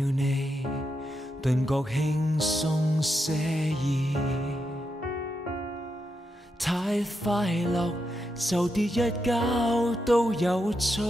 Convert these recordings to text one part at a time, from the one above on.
了你，顿觉轻松写意。太快乐，就跌一跤都有趣。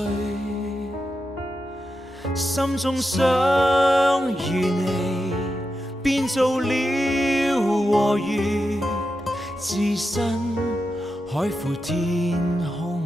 心中想与你，变做了和鱼，置身海阔天空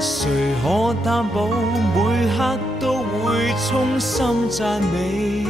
谁可担保每刻都会衷心赞美？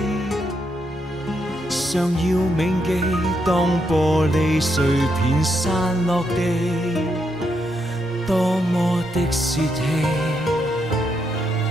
尚要铭记，当玻璃碎片散落地，多么的泄气。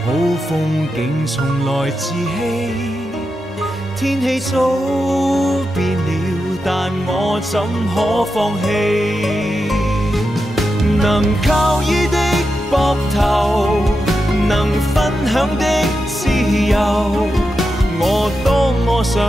好风景从来自欺，天气早变了，但我怎可放弃？能靠依的膊头，能分享的自由，我多么想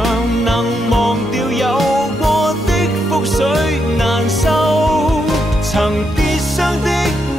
能忘掉有过的覆水难收。曾跌伤的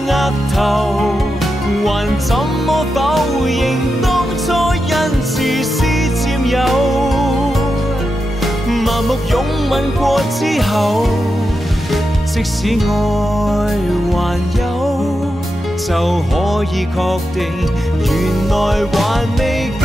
额头，还怎么否认当初因自私占有？盲目拥吻过之后。即使爱还，就可以确定原来还未够。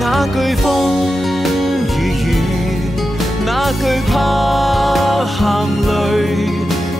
那句风雨雨，那句怕行泪，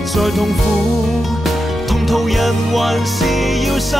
再痛苦。痛途人还是要守，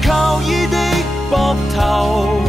靠依的膊头，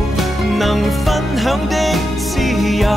能分享的自由，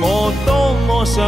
我多么想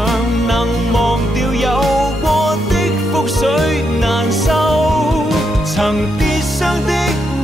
能忘掉有过的覆水难收。曾跌伤的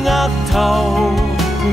额头，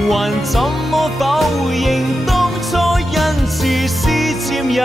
还怎么否认当初因自私占有？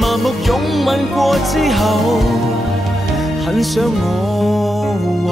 麻木拥吻过之后，很想我还，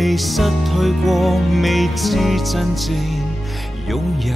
未失去过，未知真正拥有。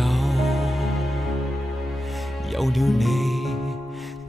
有了你，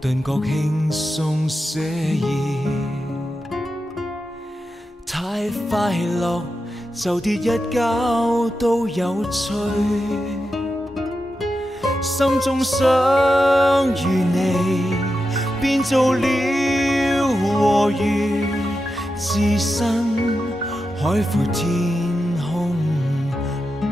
顿觉轻松写意。太快乐，就跌一跤都有趣。心中想与你，变做了和鱼，置身海阔天。